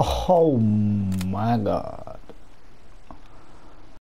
Oh my god.